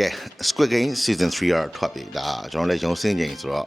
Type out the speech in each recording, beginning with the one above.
ကဲ Squid Game Season 3ကတော့ထွက်ပြီဒါကျွန်တော်လည်းရုံစင်းချိန်ဆိုတော့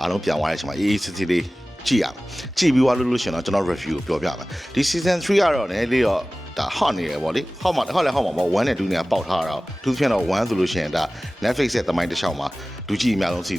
အားလုံးပြန်သွားတဲ့အချိန်မှာအေးအေးစစ်စစ်လေးကြည့်ရအောင်ကြည့်ပြီးသွားလို့လို့ရှင်တော့ကျွန်တော် review ကိုပြောပြမယ်ဒီ Season 3ကတော့နည်းလေးတော့ဒါ hot နေရပေါ့လေ hot မှာ hot လည်း hot မှာပေါ့1နဲ့2နဲ့ပေါက်ထားတာတော့သူဖြစ်တော့1ဆိုလို့ရှိရင်ဒါ Netflix ရဲ့သမိုင်းတစ်လျှောက်မှာဒူကြည့်အများဆုံးစီ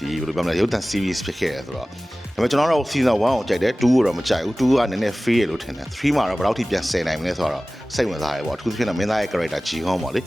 ဒီဘယ်လိုပြောမလဲရုပ်သံ series ဖြစ်ခဲ့တယ်ဆိုတော့ဒါပေမဲ့ကျွန်တော်တို့ season 1ကိုကြိုက်တယ်2ကိုတော့မကြိုက်ဘူး2ကနည်းနည်း fail လို့ထင်တယ်3မှာတော့ဘယ်လောက်ထိပြန်ဆယ်နိုင်မလဲဆိုတော့စိတ်ဝင်စားရပေါ့အထူးသဖြင့်တော့မင်းသားရဲ့ character ဂျီဟွန်ပေါ့လေ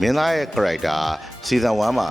မင်းသားရဲ့ character season 1မှာ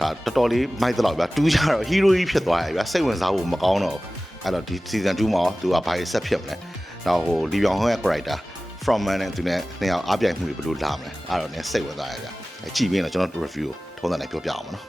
ဒါတော်တော်လေးမိုက်တော့ဗျာ2ကျတော့ hero ကြီးဖြစ်သွားရဗျာစိတ်ဝင်စားဖို့မကောင်းတော့အဲ့တော့ဒီ season 2မှာသူကဘာဆက်ဖြစ်မလဲတော့ဟိုလီဗျောင်ဟွန်ရဲ့ character from man နဲ့သူနဲ့နှစ်ယောက်အားပြိုင်မှုတွေဘယ်လိုလာမလဲအဲ့တော့ねစိတ်ဝင်စားရဗျာအဲကြည့်ပြီးတော့ကျွန်တော် review ထုံးစံနဲ့ပြောပြအောင်မနော်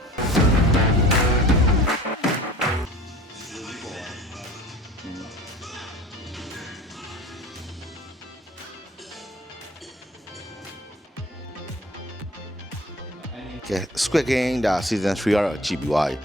ကဲ Squid Game ဒါ season 3ကတော့ကြည့်ပြီးသွားပြီ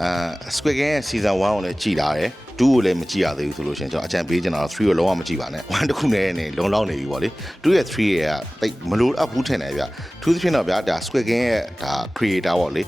အဲ Squid Game ရဲ့ season 1ကိုလည်းကြည်လာတယ်2ကိုလည်းမကြည့်ရသေးဘူးဆိုလို့ရှိရင်ကျွန်တော်အကြံပေးချင်တာတော့3ကိုလုံးဝမကြည့်ပါနဲ့1တစ်ခုနဲ့နေလုံလောက်နေပြီပေါ့လေ2ရဲ့3ရဲ့ကတိတ်မလို့အပ်ဘူးထင်တယ်ဗျထူးသဖြင့်တော့ဗျာဒါ Squid Game ရဲ့ဒါ creator ပေါ့လေ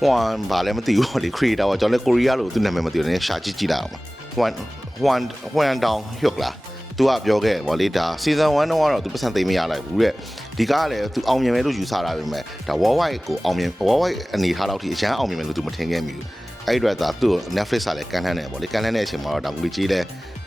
ဟွမ်ဘာလဲမသိဘူးပေါ့လေ creator ပေါ့ကျွန်တော်လည်းကိုရီးယားလို့သူနာမည်မသိဘူးနည်းရှာကြည့်ကြည့်လိုက်အောင်ပါဟွမ်ဟွမ်ဟွမ်တောင်ဟျုတ်လား သူကပြောခဲ့ဗောလေဒါ season 1တော့ကတော့သူပတ်စံသိမ်းမရလိုက်ဘူးတဲ့ဒီကားကလည်းသူအောင်မြင်မယ်လို့ယူဆတာပဲမဲ့ဒါ worldwide ကိုအောင်မြင် worldwide အနေထားတော့ထိအရန်အောင်မြင်မယ်လို့သူမထင်ခဲ့မိဘူး အဲ့ဒီအတွက်ဒါသူ့ Netflix ကလည်းကန်လှမ်းတယ်ဗောလေကန်လှမ်းတဲ့အချိန်မှာတော့ဒါငွေကြီးလဲ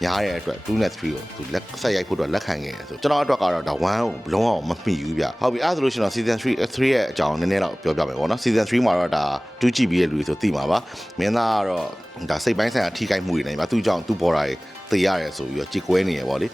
များတဲ့အတွက်2နဲ့3ကိုသူလက်ဆက်ရိုက်ဖို့တော့လက်ခံခဲ့တယ်ဆိုကျွန်တော်အတွက်ကတော့ဒါ1ကိုလုံးဝမမှီဘူးဗျဟုတ်ပြီအဲ့ဒါဆိုလို့ရှိရင်တော့ season 3 3ရဲ့အကြောင်းနည်းနည်းတော့ပြောပြမယ်ဗောနော် season 3မှာတော့ဒါ 2GB ရဲ့လူတွေဆိုသိမှာပါမင်းသားကတော့ဒါစိတ်ပိုင်းဆိုင်ရာထိခိုက်မှုတွေနေပါသူ့ကြောင့်သူ့ပေါ်တာတွေသိရတယ်ဆိုပြီးတော့ကြည်ကွဲနေရဗောလေ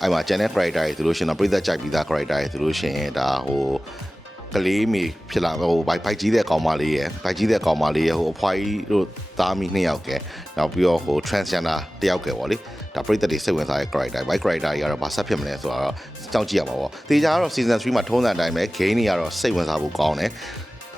အဲ့မှာ channel character တွေဆိုလို့ရှိရင်တော့ပြည်သက်ကြိုက်ပြီးသား character တွေဆိုလို့ရှိရင်ဒါဟို ကလေးမီဖြစ်လာဟိုဘိုက်ဘိုက်ကြီးတဲ့ကောင်မလေးရယ်ဘိုက်ကြီးတဲ့ကောင်မလေးရယ်ဟိုအဖွားကြီးတို့သားမီနှစ်ယောက်ကဲနောက်ပြီးတော့ဟို transgender တယောက်ကဲပေါ့လေဒါပြည်သက်တွေစိတ်ဝင်စားတဲ့ character bike character တွေကတော့ဘာဆက်ဖြစ်မလဲဆိုတော့ကြောက်ကြည့်ရမှာပေါ့တေချာကတော့ season 3မှာထုံးစံအတိုင်းပဲ game တွေကတော့စိတ်ဝင်စားဖို့ကောင်းတယ်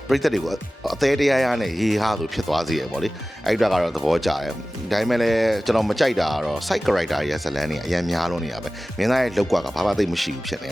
ပရိသတ်တွေကိုအသေးတရားရနဲ့ဟေးဟာဆိုဖြစ်သွားစေရပေါ့လေအဲ့ဒီတော့ကတော့သဘောကျတယ်ဒါပေမဲ့လည်းကျွန်တော်မကြိုက်တာကတော့ side character ရဲ့ဇလန်းတွေအရင်များလို့နေရပဲမင်းသားရဲ့လောက်ကွာကဘာမှသိမရှိဘူးဖြစ်နေ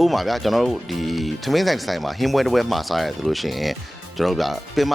ဥပမာဗျာကျွန်တော်တို့ဒီထမင်းဆိုင်ဆိုင်မှာဟင်းပွဲတစ်ပွဲမှာစားရတယ်ဆိုလို့ရှိရင် ကျွန်တော်တို့ဗျာပင်မ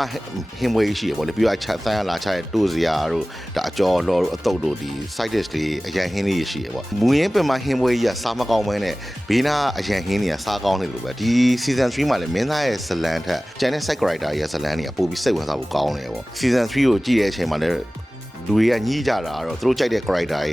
ဟင်းပွဲရှိရပေါ့လေပြီးတော့ချက်ဆန်းရလာချတဲ့တူစရာတို့ဒါအကျော်လော်တို့အတုပ်တို့ဒီ side dish တွေအရင်ဟင်းလေးရှိရပေါ့မူရင်းပင်မဟင်းပွဲကြီးကစားမကောင်းမဲနဲ့ဘေးနာအရင်ဟင်းတွေကစားကောင်းနေလို့ပဲဒီ season 3မှာလည်းမင်းသားရဲ့ဇလန်ထက်ကျန်တဲ့ side character ရဲ့ဇလန်တွေကပို့ပြီးစိတ်ဝင်စားဖို့ကောင်းနေပေါ့ season 3ကိုကြည့်တဲ့အချိန်မှာလည်း လူတွေကညှိကြတာကတော့သူတို့ကြိုက်တဲ့ character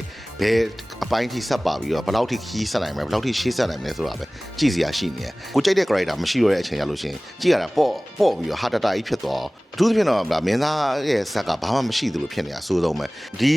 တွေဘယ်အပိုင်းထိဆက်ပါပြီးတော့ဘယ်လောက်ထိခီးဆက်နိုင်မလဲဘယ်လောက်ထိရှေ့ဆက်နိုင်မလဲဆိုတာပဲကြည့်စရာရှိနေတယ်ကိုကြိုက်တဲ့ character မရှိတော့တဲ့အချိန်ရလို့ရှိရင်ကြည့်ရတာပေါ့ပေါ့ပြီးတော့ heart attack ကြီးဖြစ်သွားအထူးသဖြင့်တော့ဗလားမင်းသားရဲ့ဇက်ကဘာမှမရှိသလိုဖြစ်နေတာအဆိုးဆုံးပဲဒီ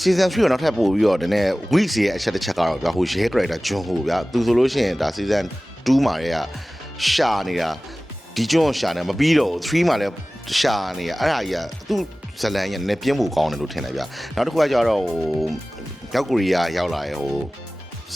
season 3ကိုနောက်ထပ်ပို့ပြီးတော့နည်းနည်း week ရဲ့အချက်တစ်ချက်ကတော့ဗျာဟိုရဲ character ဂျွန်ဟိုဗျာသူဆိုလို့ရှိရင်ဒါ season 2မှာရဲ့ရှာနေတာဒီကျွန်းရှာနေမပြီးတော့3မှာလည်းရှာနေရအဲ့ဒါကြီးကသူ့ ဇလန်ရနည်းပြင်းဖို့ကောင်းတယ်လို့ထင်တယ်ဗျနောက်တစ်ခုကကျတော့ဟိုမြောက်ကိုရီးယားရောက်လာရဲ့ဟို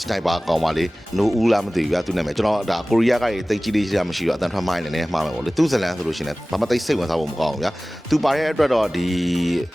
စနိုက်ပါကောင်ပါလေနိုဦးလားမသိဘူးဗျာသူနာမည်ကျွန်တော်ဒါကိုရီးယားကတိတ်ကြီးလေးရှိတာမရှိတော့အတန်ထွက်မိုင်းလည်းနည်းမှားမယ်ပေါ့လေသူဇလန်ဆိုလို့ရှိရင်ဘာမှတိတ်စိတ်ဝင်စားဖို့မကောင်းဘူးဗျာသူပါတဲ့အတွက်တော့ဒီ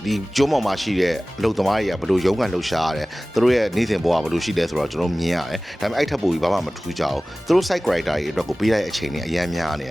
ဒီကျုံးပေါ်မှာရှိတဲ့အလုပ်သမားတွေကဘယ်လိုရုန်းကန်လှုပ်ရှားရတယ်သူတို့ရဲ့နေ့စဉ်ဘဝဘယ်လိုရှိလဲဆိုတော့ကျွန်တော်မြင်ရတယ်ဒါပေမဲ့အဲ့ထက်ပိုပြီးဘာမှမထူးကြဘူးသူတို့ side character တွေအတွက်ကိုပေးလိုက်တဲ့အချိန်တွေအများများနေ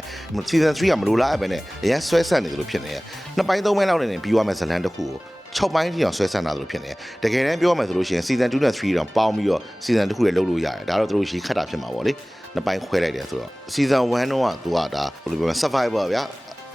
season 3ကမလိုလားပဲနဲ့အရင်ဆွဲဆက်နေတယ်လို့ဖြစ်နေတယ်နှစ်ပိုင်းသုံးပိုင်းလောက်နေပြီးသွားမဲ့ဇလန်တစ်ခုကို 6ပိုင်းထိအောင်ဆွဲဆက်လာသလိုဖြစ်နေတယ်တကယ်တမ်းပြောရမယ်ဆိုလို့ရှိရင် season 2နဲ့3တော့ပေါင်းပြီးတော့ season တစ်ခုလည်းလုပ်လို့ရတယ်ဒါတော့သူတို့ရေခတ်တာဖြစ်မှာပေါ့လေနှစ်ပိုင်းခွဲလိုက်တယ်ဆိုတော့ season 1တော့ကသူကဒါဘယ်လိုပြောမလဲ survivor ဗျာ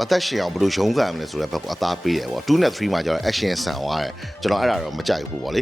အသက်ရှင်အောင်ဘယ်လိုရုန်းကန်မလဲဆိုတော့ဘက်ကအသားပေးတယ်ပေါ့2နဲ့3မှာကျတော့ action ဆန်သွားတယ်ကျွန်တော်အဲ့ဒါတော့မကြိုက်ဘူးပေါ့လေ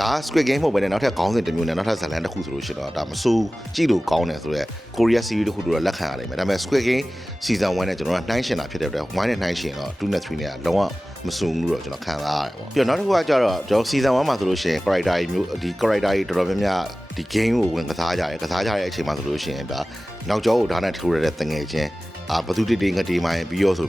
ဒါ Squid Game မဟုတ်ဘဲနဲ့နောက်ထပ်ခေါင်းစဉ်တစ်မျိုးနဲ့နောက်ထပ်ဇာတ်လမ်းတစ်ခုဆိုလို့ရှိတော့ဒါမစိုးကြည့်လို့ကောင်းတယ်ဆိုတော့ Korea series တစ်ခုတော့လက်ခံရနိုင်မယ်ဒါပေမဲ့ Squid Game season 1နဲ့ကျွန်တော်ကနှိုင်းရှင်တာဖြစ်တဲ့အတွက်1နဲ့နှိုင်းရှင်တော့2နဲ့3နဲ့ကလုံးဝမစုံဘူးတော့ကျွန်တော်ခံစားရတယ်ပေါ့ပြီးတော့နောက်တစ်ခုကကျတော့ကျွန်တော် season 1မှာဆိုလို့ရှိရင် character တွေမျိုးဒီ character တွေတော်တော်များများဒီ game ကိုဝင်ကစားကြတယ်ကစားကြတဲ့အချိန်မှာဆိုလို့ရှိရင်ဒါနောက်ကျောကိုဒါနဲ့ထိုးရတဲ့တငယ်ချင်းအာဘသူတိတိငတိမိုင်းပြီးရောဆို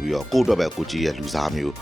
ပြီးတော့ကိုယ့်အတွက်ပဲကိုကြည့်ရလူစားမျိုး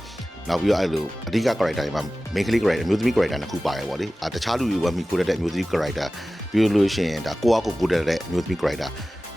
နောက်ပြီးတော့အဲ့လိုအဓိက character တွေမှာ main character အမျိုးသမီး character နှစ်ခုပါတယ်ဗောလေအာတခြားလူတွေဝမ်းမိကိုရတဲ့အမျိုးသမီး character ပြီးလို့ရှိရင်ဒါကိုယ့်အကိုကိုရတဲ့အမျိုးသမီး character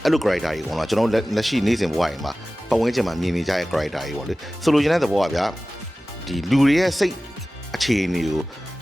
အဲ့လို character တွေကတော့ကျွန်တော်လက်ရှိနေ့စဉ်ဘဝတွေမှာပတ်ဝန်းကျင်မှာမြင်နေကြတဲ့ character တွေဗောလေဆိုလိုချင်တဲ့သဘောကဗျာဒီလူတွေရဲ့စိတ်အခြေအနေကို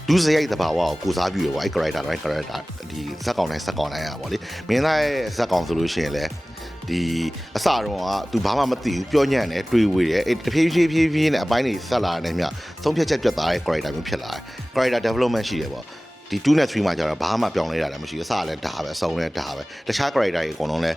ဒုစရိုက်တဘာဝကိုကိုစားပြုရပေါ့အဲ့ character တိုင်း character ဒီဇက်ကောင်တိုင်းဇက်ကောင်တိုင်းอ่ะဗောလေမင်းသားရဲ့ဇက်ကောင်ဆိုလို့ရှိရင်လည်း ဒီအစတော့က तू ဘာမှမသိဘူးပြောညံ့တယ်တွေးဝေးတယ်အဲ့တဖြည်းဖြည်းဖြည်းဖြည်းနဲ့အပိုင်းတွေဆက်လာတဲ့မြတ်သုံးဖြတ်ချက်ပြတ်သားတဲ့ character မျိုးဖြစ်လာတယ် character development ရှိတယ်ပေါ့ဒီ2နဲ့3မှာကျတော့ဘာမှပြောင်းလဲတာလည်းမရှိဘူးအစလည်းဒါပဲအဆုံးလည်းဒါပဲတခြား character တွေအကုန်လုံးလည်း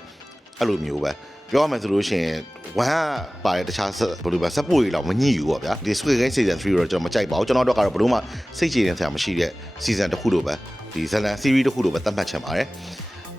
အဲ့လိုမျိုးပဲပြောရမယ်ဆိုလို့ရှိရင်ဝမ်းကပါတဲ့တခြားဘယ်လိုပဲစပွေလောက်မညှိဘူးပေါ့ဗျာဒီ Squid Game season 3တော့ကျွန်တော်မကြိုက်ပါဘူးကျွန်တော်တို့ကတော့ဘယ်လို့မှစိတ်ကြည်နေဆရာမရှိတဲ့ season တစ်ခုလိုပဲဒီဇလန် series တစ်ခုလိုပဲသတ်မှတ်ချင်ပါတယ်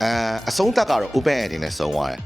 အဲအဆုံးသက်ကတော့ open ending နဲ့ဆုံးသွားတယ်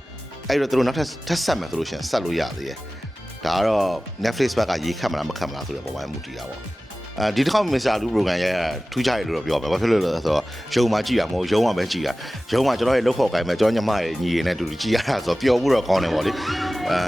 အဲ့တော့သူတို့နောက်ထပ်ထပ်ဆက်မယ်ဆိုလို့ရှိရင်ဆက်လို့ရသေးတယ်ဒါကတော့ Netflix ဘက်ကရေးခတ်မလားမခတ်မလားဆိုတဲ့ပုံမှန်မူတည်တာပေါ့အဲဒီတစ်ခါမစ္စတာလူ program ရရထူးခြားရလို့တော့ပြောပါဘာဖြစ်လို့လဲဆိုတော့ရုံမှာကြည်တာမဟုတ်ရုံမှာပဲကြည်တာရုံမှာကျွန်တော်ရဲ့လောက်ခေါ်ကိုင်းမဲ့ကျွန်တော်ညမရဲ့ညီရည်နဲ့တူတူကြည်ရတာဆိုတော့ပျော်မှုတော့ကောင်းတယ်ပေါ့လေအဲ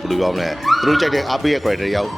ဘယ်လိုပြောမလဲသူတို့ကြိုက်တဲ့အားပေးရဲ့ character ရောက်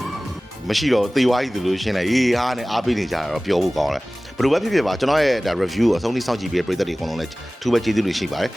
မရှိတော့သေဝါးကြီးသူလို့ရှင်းလဲရေးဟာနဲ့အားပေးနေကြတာတော့ပြောဖို့ကောင်းတယ်ဘယ်လိုပဲဖြစ်ဖြစ်ပါကျွန်တော်ရဲ့ဒါ review ကိုအဆုံးထိစောင့်ကြည့်ပြီးပြည်သက်တွေအကုန်လုံးလည်းထူးပဲကျေးဇူးတွေရှိပါတယ်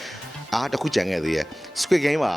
အားတစ်ခုကြံခဲ့သေးရဲ့ Squid Game မှာ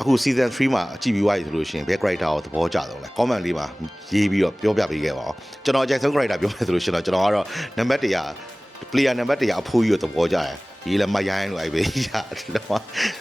အခု season 3မှာကြည့်ပြီးွားပြီဆိုလို့ရှိရင်ဘယ် character ကိုသဘောကျတော့လဲ comment လေးမှာရေးပြီးတော့ပြောပြပေးခဲ့ပါအောင်ကျွန်တော်အကြိုက်ဆုံး character ပြောမယ်ဆိုလို့ရှိရင်တော့ကျွန်တော်ကတော့ number 100 player number 100အဖိုးကြီးကိုသဘောကျတယ် ဒီလည်းမရိုင်းလို့အဲ့ပဲရတယ်တော့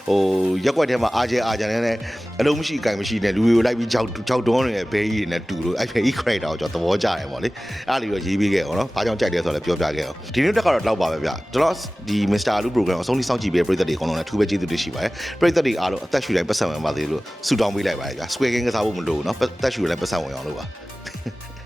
ဟိုရက်ွက်ထဲမှာအားကျဲအားကျန်နေနဲ့အလုံးမရှိအကင်မရှိနဲ့လူတွေကိုလိုက်ပြီးကြောက်ကြောက်တွန်းနေတဲ့ဘဲကြီးတွေနဲ့တူလို့အဲ့ပဲ e character ကိုကျွန်တော်သဘောကျတယ်ပေါ့လေအဲ့လိုတော့ရေးပေးခဲ့အောင်နော်ဘာကြောင့်ကြိုက်တယ်ဆိုတော့လည်းပြောပြခဲ့အောင်ဒီနေ့တက်ကတော့တော့ပါပဲဗျကျွန်တော်ဒီ Mr. Alu program အဆုံးထိစောင့်ကြည့်ပေးပြည်သက်တွေအကုန်လုံးလည်းထူးပဲကျေးဇူးတင်ရှိပါတယ်ပြည်သက်တွေအားလုံးအသက်ရှူတိုင်းပတ်စံဝင်ပါသေးလို့ဆူတောင်းပေးလိုက်ပါတယ်ဗျ Square Game ကစားဖို့မလိုဘူးနော်ပတ်သက်ရှူတိုင်းပတ်စံဝင်အောင်လို့ပါ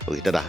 ဟုတ်ကဲ့တတာ